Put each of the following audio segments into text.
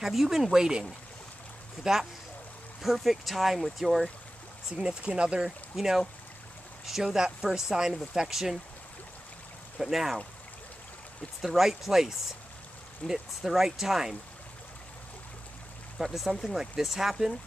Have you been waiting for that perfect time with your significant other, you know, show that first sign of affection? But now, it's the right place, and it's the right time. But does something like this happen?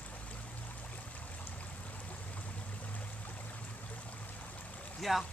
Yeah,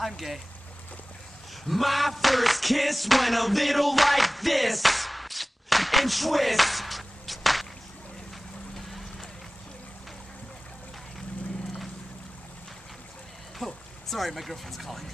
I'm gay. My first kiss went a little like sorry, my girlfriend's calling.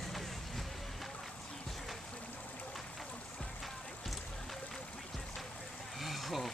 Oh,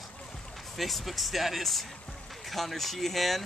Facebook status. Conor Sheehan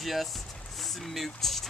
just smooched.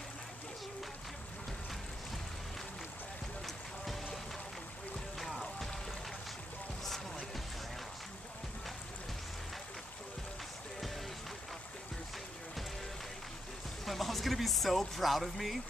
My mom's gonna be so proud of me.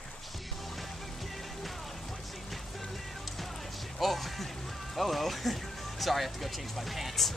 Oh, hello. Sorry, I have to go change my pants.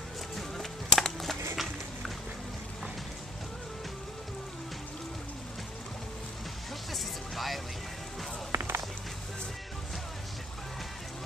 I hope this isn't violating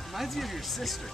Reminds me of your sister.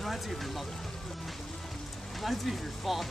Reminds me of your mother. Reminds me of your father.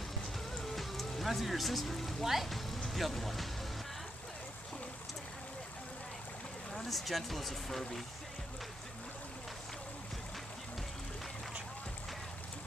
Reminds me of your sister. What? The other one. Not as gentle as a Furby.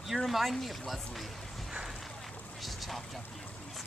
You remind me of Leslie. She's chopped up and please.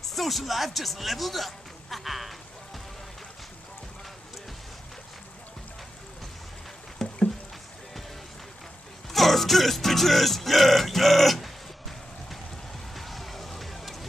Social life just leveled up. First kiss, bitches, yeah, yeah.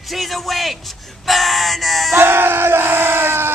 She's a witch! Burn her!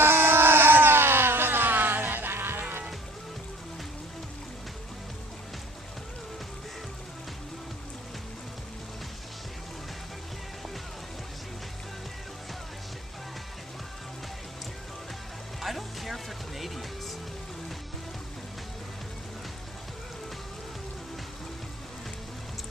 I don't care for Canadians.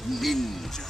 Ninja.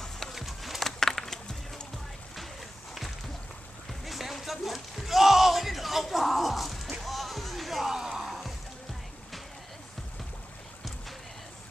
Hey Sam, what's up, man? Oh!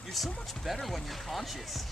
You're so much better when you're conscious.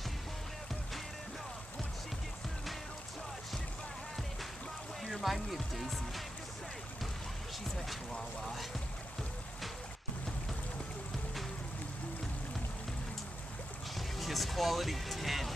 You remind me of Daisy. Quality 10.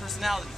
Personality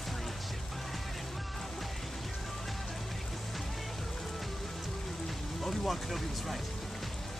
3. Obi-Wan Kenobi was right.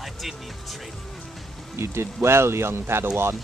I did need the training. You did well, young Padawan.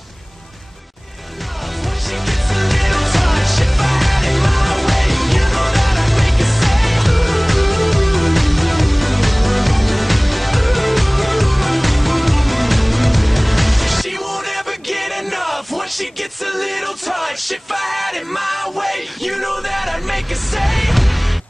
She gets a little touch. If I had it my way, you know that I'd make her say.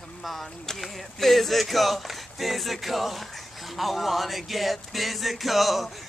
Come on get Physical, physical. I wanna get physical.